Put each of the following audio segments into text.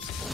Thanks.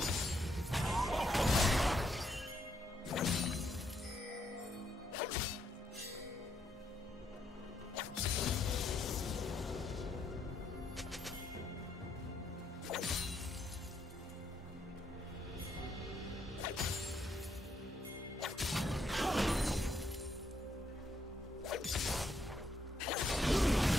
Yes.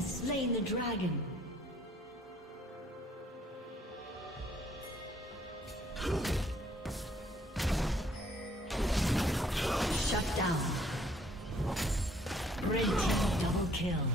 Has slain the dragon. Shut down. Red team double kill.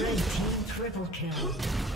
Red team triple kill.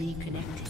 Reconnected.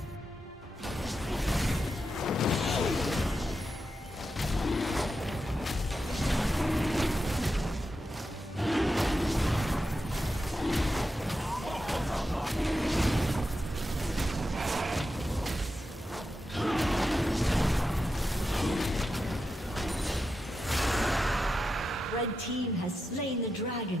Has slain the dragon.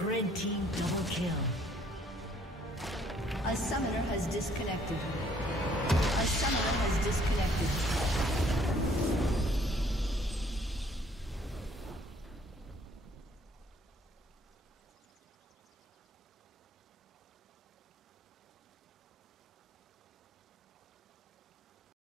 Red team double kill. A summoner has disconnected. A summoner has disconnected.